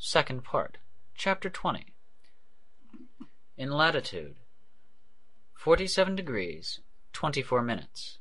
Second Part, Chapter 20 In latitude 47 degrees 24 minutes,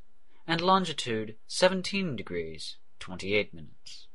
and longitude 17 degrees 28 minutes.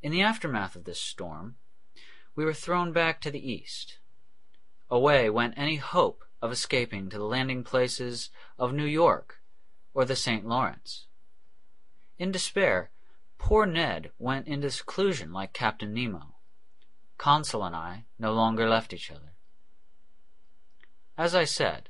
In the aftermath of this storm, we were thrown back to the east. Away went any hope of escaping to the landing places of New York or the St. Lawrence. In despair, poor Ned went into seclusion like Captain Nemo. Conseil and I no longer left each other. As I said,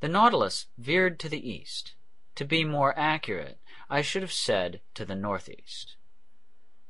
the Nautilus veered to the east. To be more accurate, I should have said to the northeast.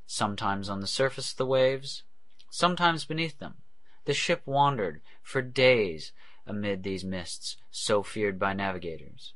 Sometimes on the surface of the waves, sometimes beneath them, the ship wandered for days amid these mists so feared by navigators.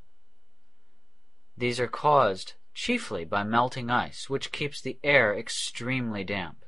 These are caused chiefly by melting ice, which keeps the air extremely damp.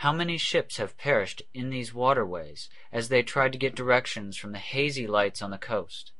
How many ships have perished in these waterways as they tried to get directions from the hazy lights on the coast?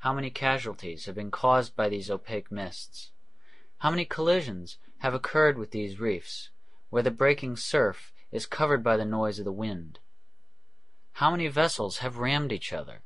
How many casualties have been caused by these opaque mists? How many collisions have occurred with these reefs, where the breaking surf is covered by the noise of the wind? How many vessels have rammed each other?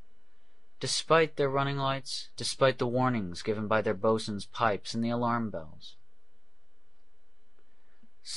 Despite their running lights, despite the warnings given by their boatswain's pipes and the alarm bells.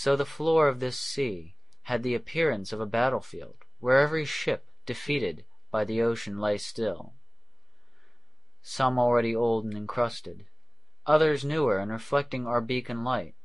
So the floor of this sea had the appearance of a battlefield, where every ship defeated by the ocean lay still. Some already old and encrusted, others newer and reflecting our beacon light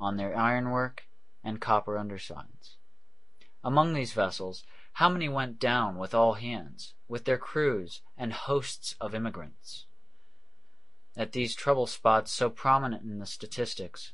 on their ironwork and copper undersides. Among these vessels, how many went down with all hands, with their crews and hosts of immigrants? At these trouble spots so prominent in the statistics,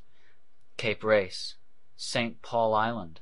Cape Race, St. Paul Island,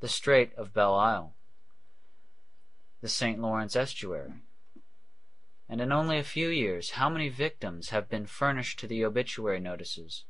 the Strait of Belle Isle, the St. Lawrence Estuary. And in only a few years, how many victims have been furnished to the obituary notices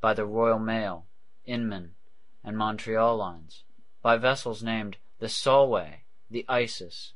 by the Royal Mail, Inman, and Montreal lines, by vessels named the Solway, the Isis,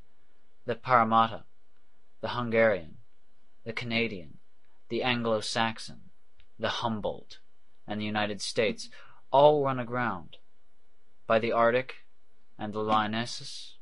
the Parramatta, the Hungarian, the Canadian, the Anglo-Saxon, the Humboldt, and the United States, all run aground, by the Arctic and the Lyonnais,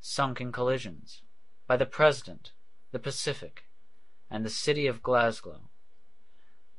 sunk in collisions, by the President, the Pacific, and the city of Glasgow,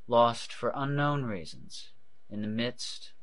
lost for unknown reasons in the midst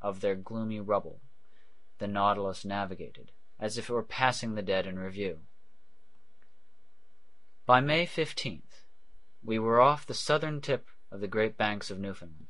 of their gloomy rubble, the Nautilus navigated, as if it were passing the dead in review. By May 15th, we were off the southern tip of the Great Banks of Newfoundland.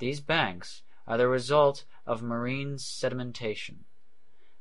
These banks are the result of marine sedimentation,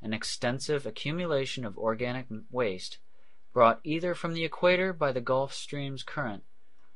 an extensive accumulation of organic waste brought either from the equator by the Gulf Stream's current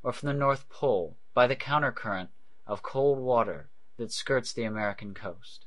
or from the North Pole by the countercurrent of cold water that skirts the American coast.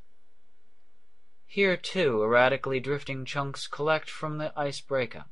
Here, too, erratically drifting chunks collect from the ice breakup.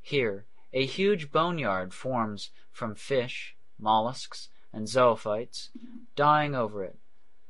Here, a huge boneyard forms from fish, mollusks, and zoophytes, dying over it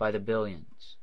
by the billions.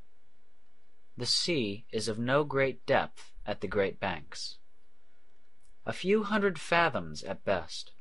The sea is of no great depth at the Great Banks, a few hundred fathoms at best.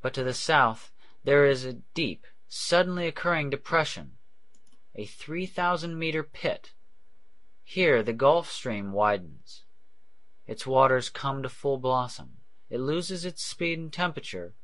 But to the south there is a deep, suddenly occurring depression, a 3,000 meter pit. Here the Gulf Stream widens. Its waters come to full blossom. It loses its speed and temperature,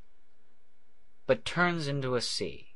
but turns into a sea.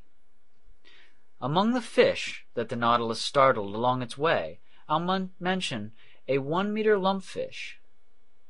Among the fish that the Nautilus startled along its way, I'll mention a one meter lumpfish,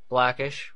blackish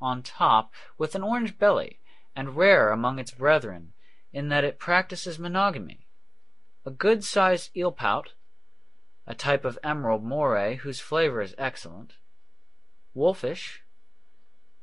on top with an orange belly, and rare among its brethren in that it practices monogamy. A good sized eelpout, a type of emerald moray whose flavor is excellent. Wolfish,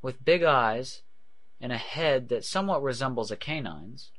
with big eyes and a head that somewhat resembles a canine's.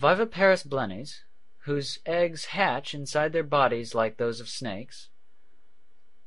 Viviparous blennies, whose eggs hatch inside their bodies like those of snakes.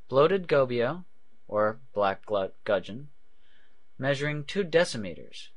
Bloated gobio, or black glut gudgeon, measuring two decimeters.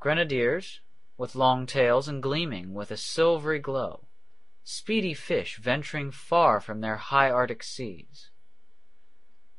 Grenadiers, with long tails and gleaming with a silvery glow. Speedy fish venturing far from their high Arctic seas.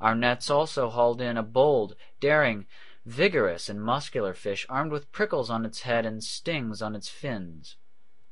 Our nets also hauled in a bold, daring, vigorous and muscular fish armed with prickles on its head and stings on its fins.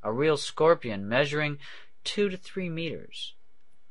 a real scorpion measuring two to three meters,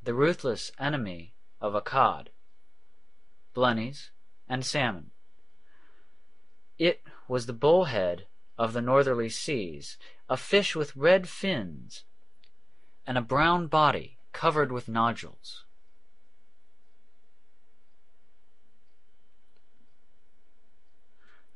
the ruthless enemy of a cod, blennies, and salmon. It was the bullhead of the northerly seas, a fish with red fins and a brown body covered with nodules.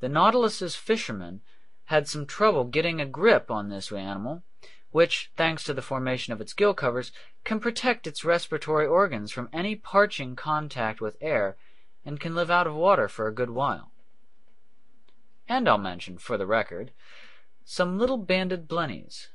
The Nautilus's fishermen had some trouble getting a grip on this animal, which, thanks to the formation of its gill covers, can protect its respiratory organs from any parching contact with air and can live out of water for a good while. And I'll mention, for the record, some little banded blennies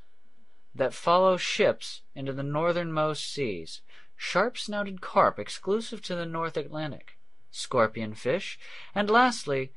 that follow ships into the northernmost seas, sharp-snouted carp exclusive to the North Atlantic, scorpion fish, and lastly,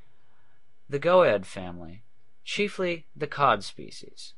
the goad family, chiefly the cod species,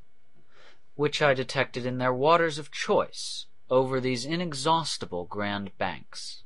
which I detected in their waters of choice over these inexhaustible Grand Banks.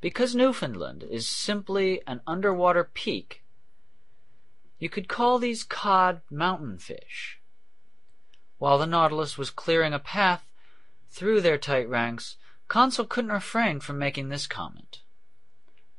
Because Newfoundland is simply an underwater peak, you could call these cod mountain fish. While the Nautilus was clearing a path through their tight ranks, Conseil couldn't refrain from making this comment.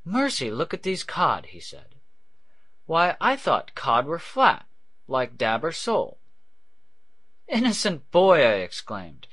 Mercy, look at these cod, he said. Why, I thought cod were flat, like dab or sole. Innocent boy, I exclaimed.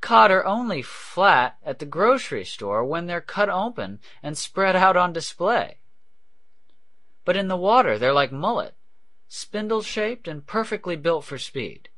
Cod are only flat at the grocery store when they're cut open and spread out on display. But in the water they're like mullet, spindle-shaped and perfectly built for speed.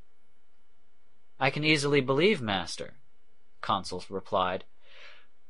I can easily believe, master, Conseil replied.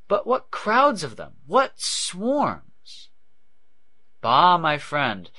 But what crowds of them! What swarms! Bah, my friend,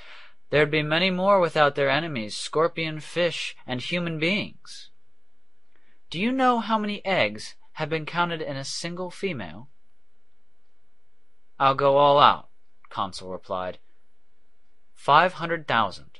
there'd be many more without their enemies, scorpion fish and human beings. Do you know how many eggs have been counted in a single female? I'll go all out, Conseil replied. Five hundred thousand.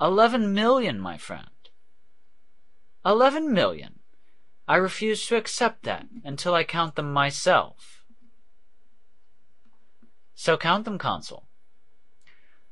Eleven million, my friend. Eleven million. I refuse to accept that until I count them myself. So count them, Conseil.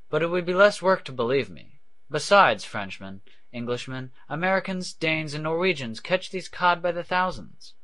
But it would be less work to believe me. Besides, Frenchmen, Englishmen, Americans, Danes, and Norwegians catch these cod by the thousands.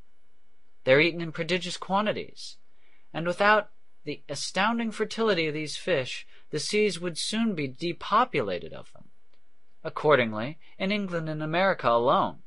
They're eaten in prodigious quantities, and without the astounding fertility of these fish, the seas would soon be depopulated of them. Accordingly, in England and America alone,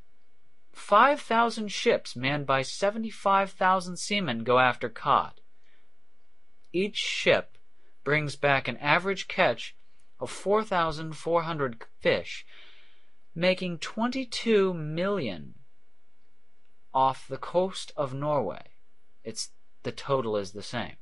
five thousand ships manned by seventy-five thousand seamen go after cod. Each ship brings back an average catch of 4,400 fish, making 22 million off the coast of Norway. It's the total is the same.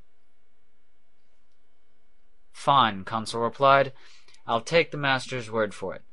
Fine, Conseil replied. I'll take the master's word for it.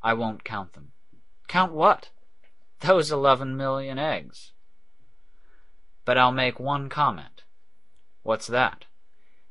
I won't count them. Count what? Those eleven million eggs. But I'll make one comment. What's that?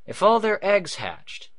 If all their eggs hatched,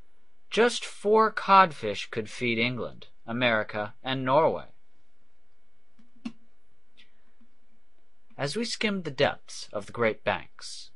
just four codfish could feed England, America, and Norway. As we skimmed the depths of the Great Banks,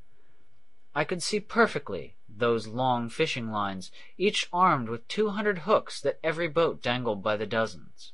I could see perfectly those long fishing lines, each armed with two hundred hooks that every boat dangled by the dozens.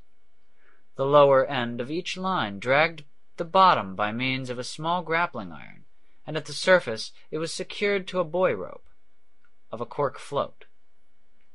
The lower end of each line dragged the bottom by means of a small grappling iron, and at the surface it was secured to a buoy rope of a cork float.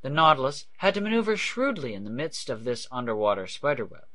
The Nautilus had to maneuver shrewdly in the midst of this underwater spiderweb.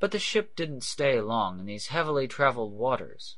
But the ship didn't stay long in these heavily traveled waters.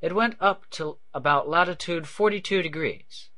It went up to about latitude 42 degrees.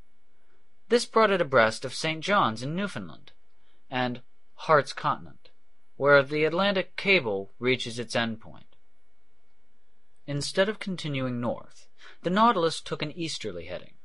This brought it abreast of St. John's in Newfoundland and Heart's Content, where the Atlantic cable reaches its end point. Instead of continuing north, the Nautilus took an easterly heading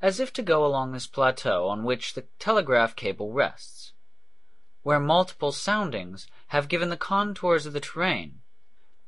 as if to go along this plateau on which the telegraph cable rests, where multiple soundings have given the contours of the terrain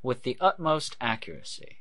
with the utmost accuracy.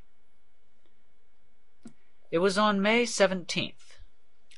It was on May 17th,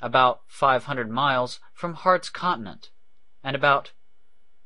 about 500 miles from Heart's Content, and about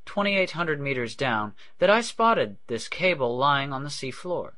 2,800 meters down, that I spotted this cable lying on the sea floor.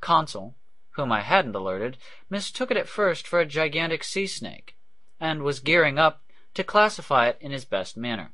Conseil, whom I hadn't alerted, mistook it at first for a gigantic sea snake, and was gearing up to classify it in his best manner.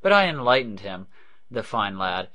But I enlightened him the fine lad,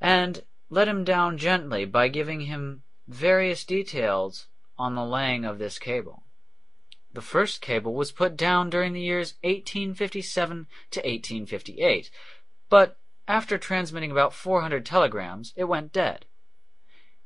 and let him down gently by giving him various details on the laying of this cable. The first cable was put down during the years 1857 to 1858, but after transmitting about 400 telegrams, it went dead.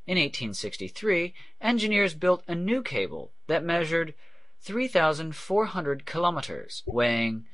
In 1863, engineers built a new cable that measured 3,400 kilometers, weighing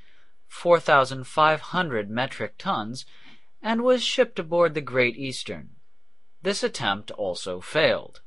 4,500 metric tons, and was shipped aboard the Great Eastern. This attempt also failed.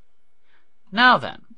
Now then,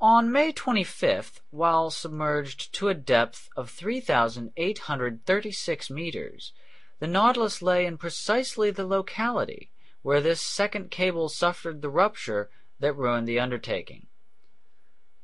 on May 25th, while submerged to a depth of 3,836 meters, the Nautilus lay in precisely the locality where this second cable suffered the rupture that ruined the undertaking.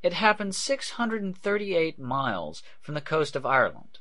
It happened 638 miles from the coast of Ireland.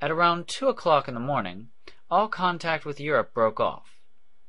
At around two o'clock in the morning, all contact with Europe broke off.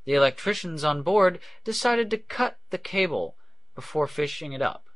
The electricians on board decided to cut the cable before fishing it up.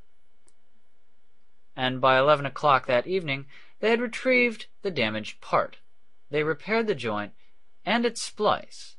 And by eleven o'clock that evening, they had retrieved the damaged part. They repaired the joint and its splice.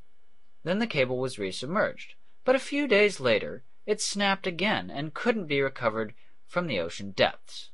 Then the cable was resubmerged. But a few days later, it snapped again and couldn't be recovered from the ocean depths.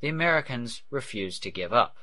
The Americans refused to give up.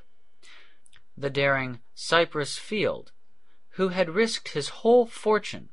The daring Cyrus Field, who had risked his whole fortune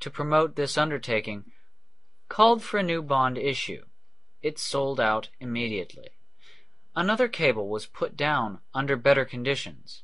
to promote this undertaking, called for a new bond issue. It sold out immediately. Another cable was put down under better conditions.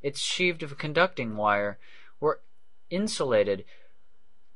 Its sheaved of conducting wire insulated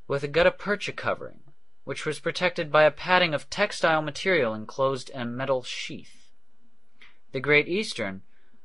with a gutta percha covering, which was protected by a padding of textile material enclosed in a metal sheath. The Great Eastern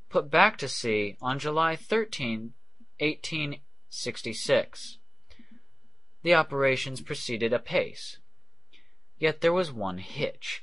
put back to sea on July 13, 1866. The operations proceeded apace. Yet there was one hitch.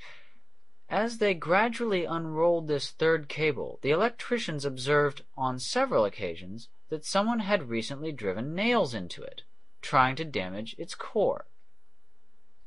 As they gradually unrolled this third cable, the electricians observed on several occasions that someone had recently driven nails into it, trying to damage its core.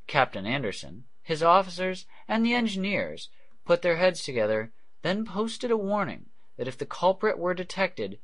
Captain Anderson, his officers, and the engineers put their heads together, then posted a warning that if the culprit were detected,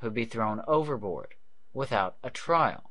he would be thrown overboard without a trial.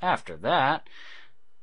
After that,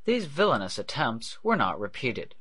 these villainous attempts were not repeated.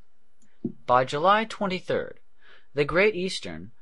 By July 23rd, the Great Eastern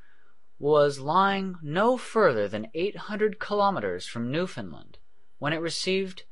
was lying no further than 800 kilometers from Newfoundland when it received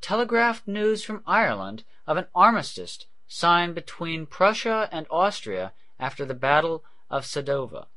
telegraphed news from Ireland of an armistice signed between Prussia and Austria after the Battle of Sadova.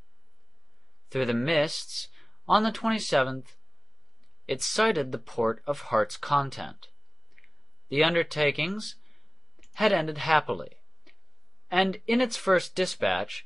Through the mists, on the 27th, it sighted the port of Heart's Content. The undertakings had ended happily, and in its first dispatch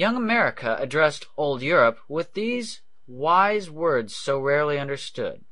Young America addressed Old Europe with these wise words so rarely understood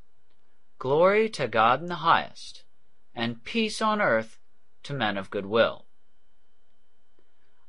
Glory to God in the highest, and peace on earth to men of good will.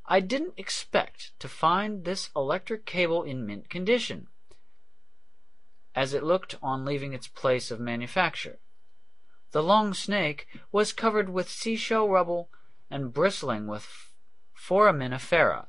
I didn't expect to find this electric cable in mint condition, as it looked on leaving its place of manufacture. The long snake was covered with seashell rubble and bristling with foraminifera.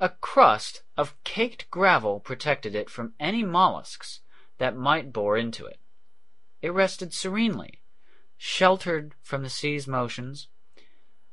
A crust of caked gravel protected it from any mollusks that might bore into it. It rested serenely, sheltered from the sea's motions,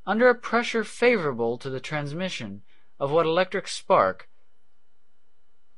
under a pressure favorable to the transmission of what electric spark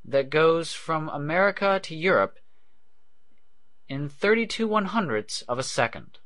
that goes from America to Europe in 32 one hundredths of a second.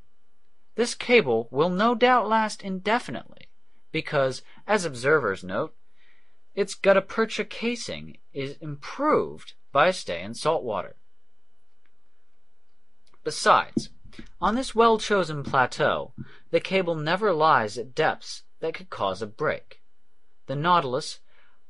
This cable will no doubt last indefinitely, because, as observers note, its gutta percha casing is improved by a stay in salt water. Besides, on this well chosen plateau, the cable never lies at depths that could cause a break. The Nautilus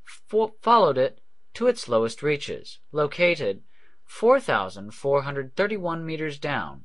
fo- followed it to its lowest reaches, located 4,431 meters down,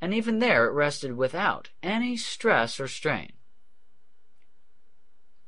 and even there it rested without any stress or strain.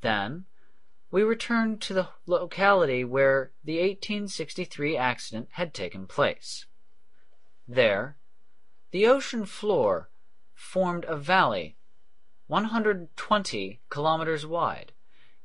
Then, we returned to the locality where the 1863 accident had taken place. There, the ocean floor formed a valley 120 kilometers wide,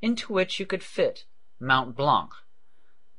into which you could fit Mount Blanc,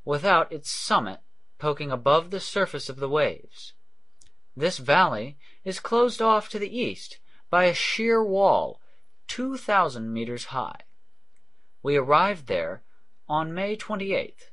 without its summit poking above the surface of the waves. This valley is closed off to the east by a sheer wall 2,000 meters high. We arrived there on May 28th,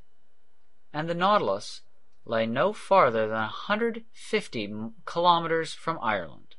and the Nautilus lay no farther than 150 kilometers from Ireland.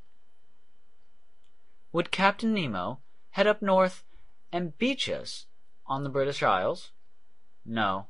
Would Captain Nemo head up north and beach us on the British Isles? No.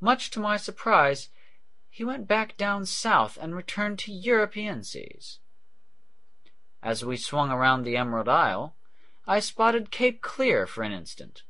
Much to my surprise, he went back down south and returned to European seas. As we swung around the Emerald Isle, I spotted Cape Clear for an instant,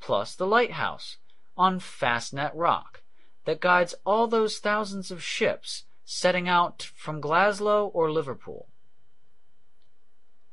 plus the lighthouse on Fastnet Rock that guides all those thousands of ships setting out from Glasgow or Liverpool.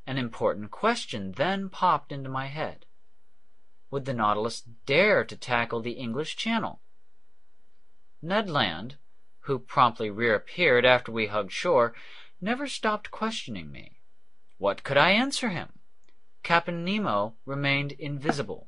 An important question then popped into my head. Would the Nautilus dare to tackle the English Channel? Ned Land, who promptly reappeared after we hugged shore, never stopped questioning me. What could I answer him? Captain Nemo remained invisible.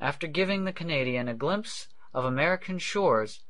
After giving the Canadian a glimpse of American shores,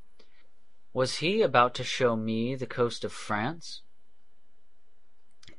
was he about to show me the coast of France?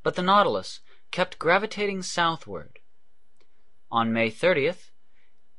But the Nautilus kept gravitating southward. On May 30th,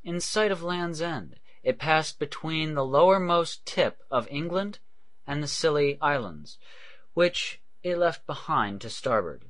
in sight of Land's End, it passed between the lowermost tip of England and the Scilly Islands, which it left behind to starboard.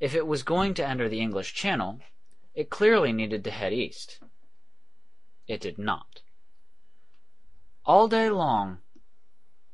If it was going to enter the English Channel, it clearly needed to head east. It did not. All day long,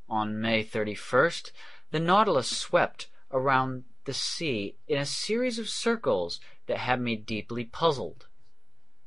on May 31st, the Nautilus swept around the sea in a series of circles that had me deeply puzzled.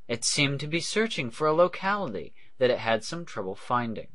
It seemed to be searching for a locality that it had some trouble finding.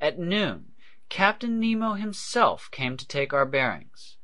At noon, Captain Nemo himself came to take our bearings.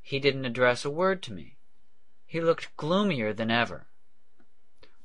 He didn't address a word to me. He looked gloomier than ever.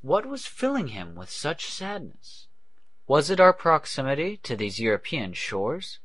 What was filling him with such sadness? Was it our proximity to these European shores?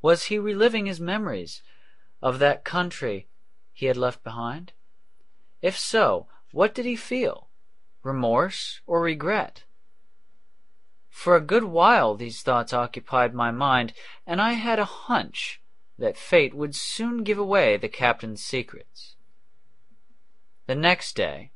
Was he reliving his memories of that country he had left behind? If so, what did he feel? remorse, or regret. For a good while these thoughts occupied my mind, and I had a hunch that fate would soon give away the captain's secrets. The next day,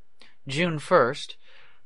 June 1st,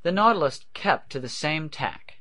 the Nautilus kept to the same tack.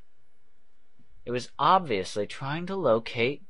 It was obviously trying to locate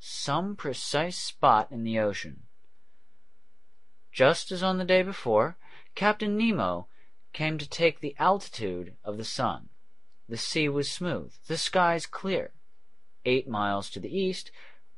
some precise spot in the ocean. Just as on the day before, Captain Nemo came to take the altitude of the sun. The sea was smooth, the skies clear. Eight miles to the east,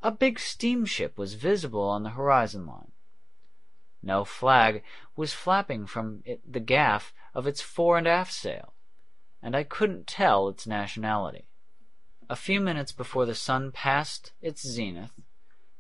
a big steamship was visible on the horizon line. No flag was flapping from it, the gaff of its fore and aft sail, and I couldn't tell its nationality. A few minutes before the sun passed its zenith,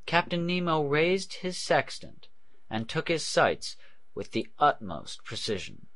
Captain Nemo raised his sextant and took his sights with the utmost precision.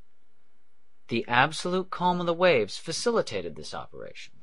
The absolute calm of the waves facilitated this operation.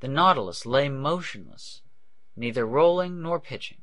The Nautilus lay motionless, neither rolling nor pitching.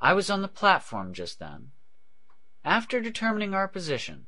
I was on the platform just then. After determining our position,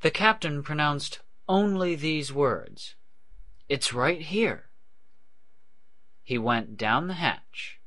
the captain pronounced only these words It's right here. He went down the hatch.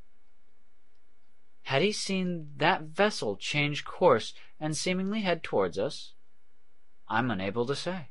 Had he seen that vessel change course and seemingly head towards us? I'm unable to say.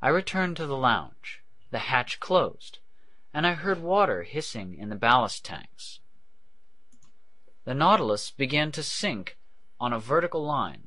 I returned to the lounge. The hatch closed, and I heard water hissing in the ballast tanks. The Nautilus began to sink on a vertical line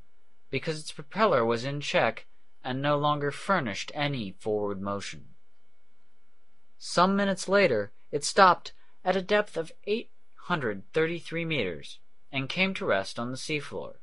because its propeller was in check and no longer furnished any forward motion. Some minutes later, it stopped at a depth of 833 meters and came to rest on the seafloor.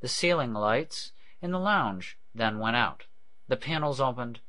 The ceiling lights in the lounge then went out. The panels opened,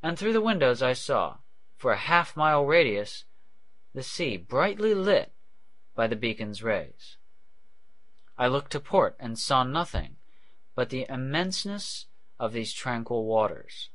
and through the windows I saw, for a half mile radius, the sea brightly lit by the beacon's rays. I looked to port and saw nothing but the immenseness of these tranquil waters.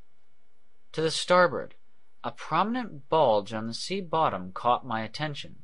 To the starboard, a prominent bulge on the sea bottom caught my attention.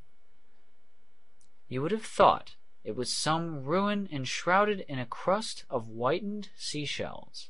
You would have thought it was some ruin enshrouded in a crust of whitened seashells.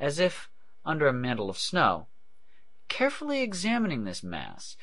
As if under a mantle of snow, carefully examining this mass,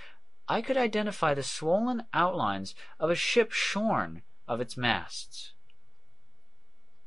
I could identify the swollen outlines of a ship shorn of its masts,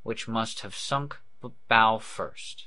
which must have sunk bow first.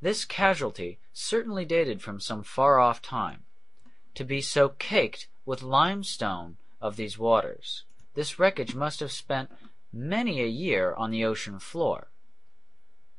This casualty certainly dated from some far off time. To be so caked with limestone of these waters, this wreckage must have spent many a year on the ocean floor.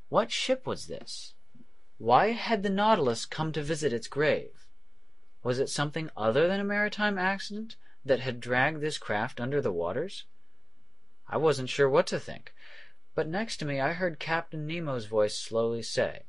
What ship was this? Why had the Nautilus come to visit its grave? Was it something other than a maritime accident that had dragged this craft under the waters? I wasn't sure what to think, but next to me I heard Captain Nemo's voice slowly say,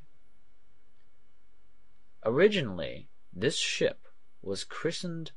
Originally, this ship was christened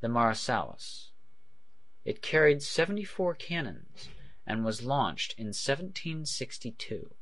the Marsalis. It carried 74 cannons and was launched in 1762.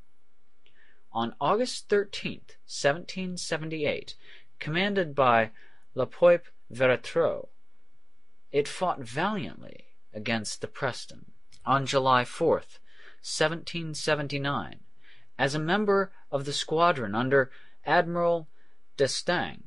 On August 13, 1778, commanded by La Poype Veratreau, it fought valiantly against the Preston. On July 4, 1779, as a member of the squadron under Admiral d'Estaing,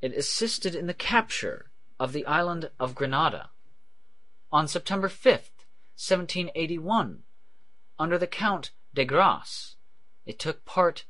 it assisted in the capture of the island of Grenada. On September 5, 1781, under the Count de Grasse, it took part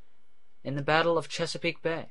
in the Battle of Chesapeake Bay.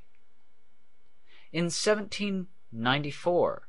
In 1794,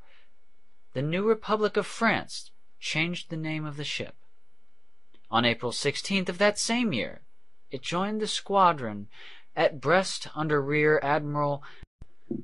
the new Republic of France changed the name of the ship. On April 16th of that same year, it joined the squadron at Brest under Rear Admiral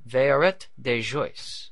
Villaret de Joyeuse,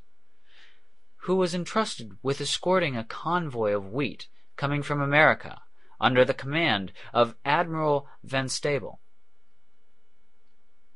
who was entrusted with escorting a convoy of wheat coming from America under the command of Admiral Van Stabel.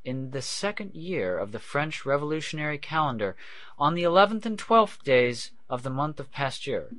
In the second year of the French Revolutionary calendar, on the eleventh and twelfth days of the month of Pasteur,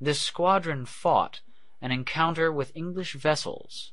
this squadron fought an encounter with English vessels.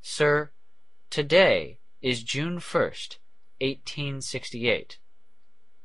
Sir, today is June 1st, 1868,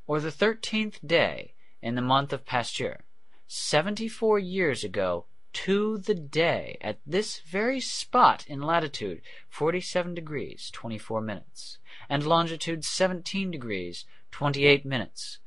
or the thirteenth day in the month of Pasteur. Seventy-four years ago to the day at this very spot in latitude 47 degrees 24 minutes and longitude 17 degrees 28 minutes.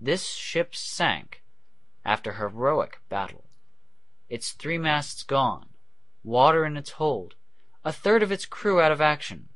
This ship sank after heroic battle. Its three masts gone, water in its hold, a third of its crew out of action.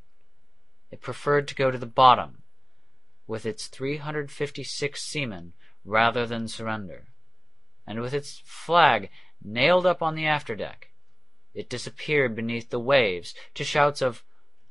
It preferred to go to the bottom with its 356 seamen rather than surrender, and with its flag nailed up on the afterdeck, it disappeared beneath the waves to shouts of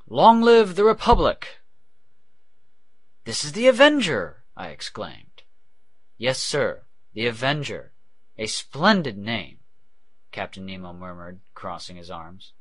"Long live the Republic!" "This is the Avenger!" I exclaimed. "Yes, sir, the Avenger. A splendid name," Captain Nemo murmured, crossing his arms.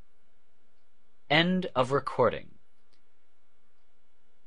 End of recording.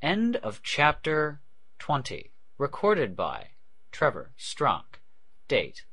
End of chapter 20. Recorded by Trevor Strnk. Date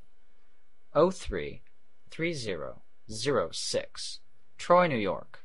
03 3006. Troy, New York.